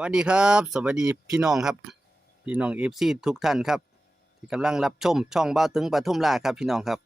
วัสดีครับ สวัสดีพี่น้องครับ พี่น้องเอฟซีทุกท่านครับ ที่กำลังรับชมช่องเบ้าตึงปทุมราครับ พี่น้องครับ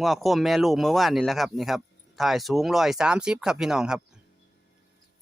ง้อโคมแม่ลูกเมื่อวานนี่แหละครับนี่ครับถ่ายสูงร้อยสามสิบครับพี่น้องครับ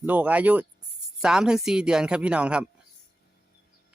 ลูกอายุสามถึงสี่เดือนครับพี่น้องครับ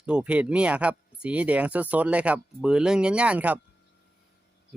ลูกเพศเมียครับ สีแดงสดๆเลยครับ บือเรื่องย่านๆครับ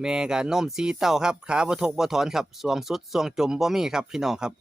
แม่กับนมสีเต้าครับ ขาบ่ทกบ่ถอนครับสวงสุดสวงจมบ่มีครับพี่น้องครับ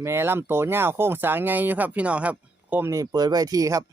แม่ลำโตยาโค้งสางใหญ่อยู่ครับพี่น้องครับโคมนี่เปิดไว้ที่ครับ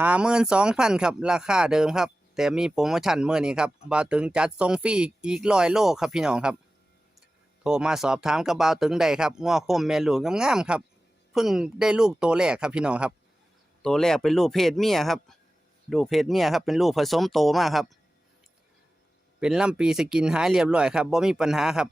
หาหมื่นสองพันครับ ราคาเดิมครับ แต่มีโปรโมชั่นเมื่อนี้ครับบ่าวตึงจัดส่งฟรีอีกร้อยโลครับพี่น้องครับ โทรมาสอบถามกับบ่าวตึงได้ครับง้อโคมแม่ลูกงามๆครับเพิ่งได้ลูกตัวแรกครับพี่น้องครับ ตัวแรกเป็นลูกเพศเมียครับลูกเพศเมียครับเป็นลูกผสมโตมากครับ เป็นลำปีสกินหายเรียบร้อยครับบ่มีปัญหาครับ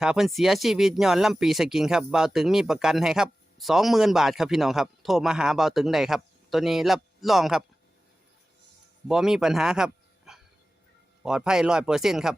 ถ้าเพิ่นเสียชีวิตย้อนลำปีสกินครับเบาตึงมีประกันให้ครับสองหมื่นบาทครับพี่น้องครับ โทรมาหาเบาตึงได้ครับ ตัวนี้รับรองครับบ่มีปัญหาครับ ปลอดภัยร้อยเปอร์เซ็นต์ครับ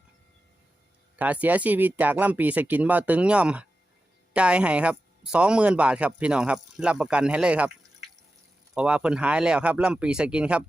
ถ้าเสียชีวิตจากลำปีสกินเบาตึงย่อมจ่ายให้ครับสองหมื่นบาทครับพี่น้องครับ รับประกันให้เลยครับ เพราะว่าเพิ่นหายแล้วครับลำปีสกินครับ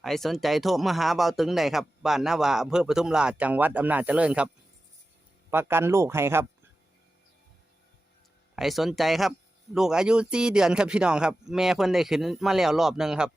ใครสนใจโทรมาหาเบาตึงได้ครับ บ้านนาวาอำเภอปทุมราชจังหวัดอำนาจเจริญครับ ประกันลูกให้ครับใครสนใจครับ ลูกอายุสี่เดือนครับพี่น้องครับ แม่เพิ่นได้ขึ้นมาแล้วรอบหนึ่งครับ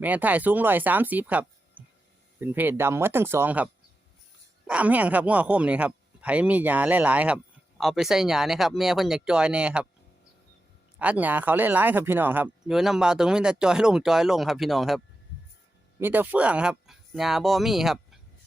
แม่ถ่ายสูงร้อยสามสิบครับ เป็นเพศดำหมดทั้งสองครับงามแห้งครับง้อคมนี่ครับไผมีหยาหลายๆครับ เอาไปใส่หยาเนี่ยครับแม่เพิ่นอยากจอยแน่ครับอัดหยาเขาหลายครับพี่น้องครับ อยู่น้ำเบาตรงมีแต่จอยลงจอยลงครับพี่น้องครับ มีแต่เฟื่องครับหญ้าบ่มีครับ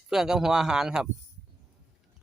เฟื่องกับหัวอาหารครับ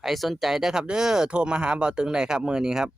ใครสนใจได้ครับ เด้อโทรมาหาเบาตึงได้ครับมือนี้ครับ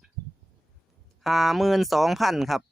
ห้าหมื่นสองพันครับ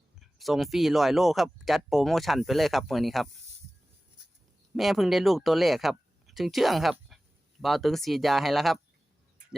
ส่งฟรีร้อยโลครับ จัดโปรโมชั่นไปเลยครับมือนี้ครับ แม่เพิ่งได้ลูกตัวแรกครับ ถึงเชื่องครับเบาตึงสีดยาให้แล้วครับ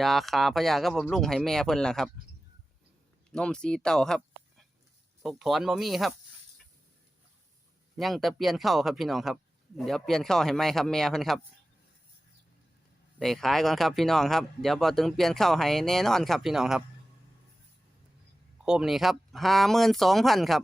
ยาขาพยาก็บำรุงให้แม่เพิ่นแล้วครับ นมสีเต้าครับทกถอนบ่มีครับ ยังต่เปียนเข้าครับพี่น้องครับ เดี๋ยวเปลี่ยนเข้าให้ไหมครับแม่เพิ่นครับได้ขายก่อนครับพี่น้องครับ เดี๋ยวบอตึงเปลี่ยนเข้าให้แน่นอนครับพี่น้องครับ โคมนี่ครับห้าหมื่นสองพันครับ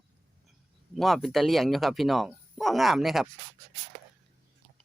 ง้อเป็นตะเลียงอยู่ครับ พี่น้องง้องามเนี่ยครับ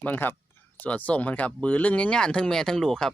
บังครับ สวดส่งเพิ่นครับ บือลึงย่านๆทั้งแม่ทั้งลูกครับ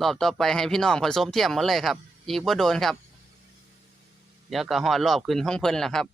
รอบต่อไปให้พี่น้องผสมเทียมมาเลยครับ อีกบ่โดนครับ เดี๋ยวก็หอดรอบขึ้นห้องเพลินแล้วครับ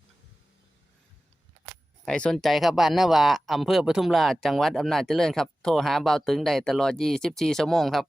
ใครสนใจครับบ้านนาวาอำเภอปทุมราชจังหวัดอำนาจเจริญครับ โทรหาเบาตึงได้ตลอด 24 ชั่วโมงครับ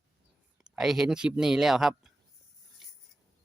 ใครเห็นคลิปนี้แล้วครับ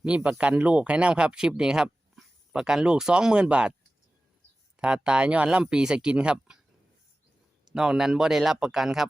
มีประกันลูกให้นํครับ คลิปนี้ครับ ประกันลูก 20,000 บาท ถ้าตายย้อนล่ำปีสกินครับ นอกนั้นบ่ได้รับประกันครับ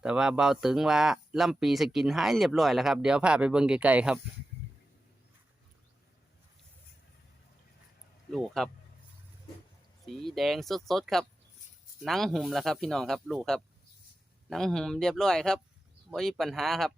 แต่ว่าเบาตึงว่าล่ำปีสกินหายเรียบร้อยแล้วครับ เดี๋ยวพาไปเบิ่งไกลๆครับ ลูกครับ สีแดงสดๆครับหนังหุ่มแล้วครับ พี่น้องครับ ลูกครับหนังหุ่มเรียบร้อยครับไม่มีปัญหาครับ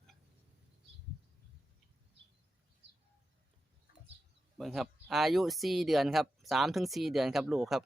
เบิ่งครับ อายุสี่เดือนครับสามถึงสี่เดือนครับลูกครับ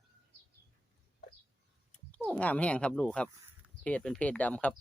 โอ้งามแห้งครับลูกครับ เพศเป็นเพศดำครับ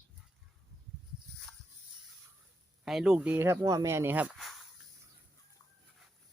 ให้ลูกดีครับว่าแม่นี่ครับ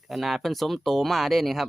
ขนาดเพิ่นสมโตมาได้นี่ครับ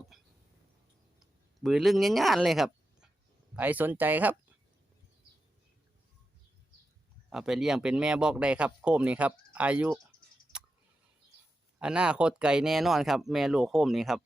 บือลึงย่านๆเลยครับใครสนใจครับ เอาไปเลี้ยงเป็นแม่บอกได้ครับ โคมนี่ครับ อายุอนาคตไก่แน่นอนครับ แม่ลูกโคมนี่ครับ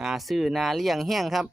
นาซื้อนาเลี้ยงแห้งครับ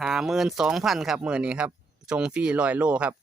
หาหมื่นสองพันครับมื่อนี้ครับจงฟรีลอยโลครับ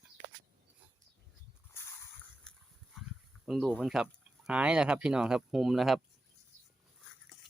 เพิ่งดูเพิ่นครับ หายแล้วครับ พี่น้องครับหุมแล้วครับ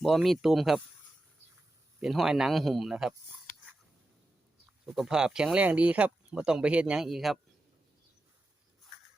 บ่มีตุ่มครับ เป็นห้อยหนังหุ่มนะครับ สุขภาพแข็งแรงดีครับไม่ต้องไปเฮ็ดยังอีกครับ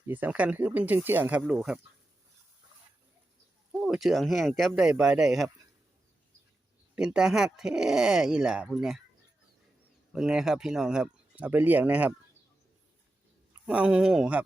ที่สำคัญคือเป็นเชื่องครับลูกครับโอ้เชื่องแห้งจับได้บายได้ครับ เป็นตาหักแท้อีหล่าพุ่นเนี่ยเป็นไงครับพี่น้องครับ เอาไปเลี้ยงนะครับว้าวโหครับ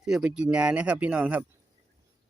เชื่อไปกินยานะครับ พี่น้องครับ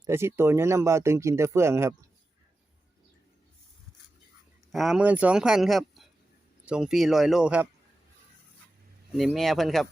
แต่สิโตนอยู่น้ำเบาตึงกินแต่เฟื่องครับ ห้าหมื่นสองพันครับ ส่งฟรีลอยโลครับนนี้แม่เพิ่นครับ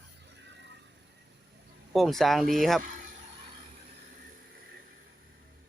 โค้งสร้างดีครับ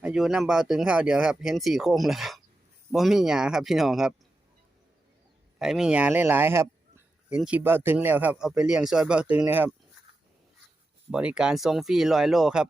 อายุน้ำเบาตึงข้าวเดียวครับ เห็นสี่โค้งแล้วครับบ่มีหยาครับพี่น้องครับใครมีหยาหลายๆครับ เห็นคลิปเบาตึงแล้วครับ เอาไปเลี้ยงซอยเบาตึงนะครับ บริการส่งฟรีร้อยโลครับ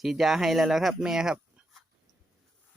ฉีดยาให้แล้วแล้วครับ แม่ครับ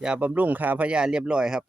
ยาบำรุงขาพยาเรียบร้อยครับ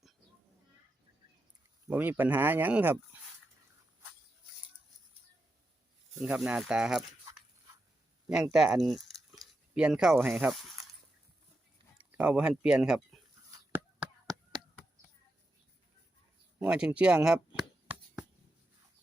บ่มีปัญหายังครับนี่ครับหน้าตาครับยังแต่อันเปลี่ยนเข้าให้ครับ เข้าบ่ทันเปลี่ยนครับหัวเชื่องๆครับ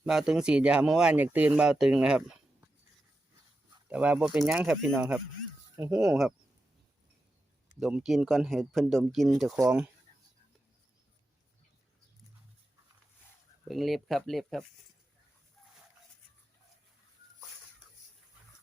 เบาตึงสียาเมื่อวานอยากตื่นเบาตึงนะครับ แต่ว่าบ่เป็นยังครับพี่น้องครับโอ้โหครับ ดมกินก่อนให้เพิ่นดมกินเจ้าของเบิ่งเล็บครับเล็บครับ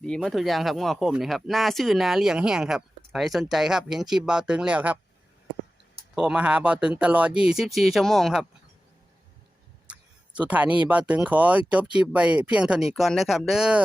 ดีมาทุกอย่างครับงอคมนี่ครับหน้าชื่อหนาเลี้ยงแห้งครับใครสนใจครับ เห็นคลิปเบาตึงแล้วครับ โทรมาหาเบาตึงตลอด 24 ชั่วโมงครับ สุดท้ายนี้เบาตึงขอจบคลิปไปเพียงเท่านี้ก่อนนะครับ เด้อ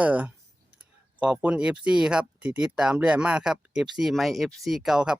ขอบคุณ FC ครับที่ติดตามเรื่อยมากครับ FC ใหม่ FC เก่าครับ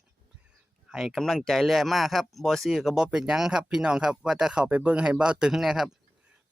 ให้กำลังใจเรื่อยมากครับบ่ซื้อก็บ่เป็นยังครับ พี่น้องครับว่าจะเข้าไปเบิ้งให้เบาตึงนะครับ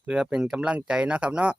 เพื่อเป็นกำลังใจเนาะครับเนาะ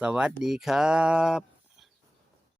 สวัสดีครับ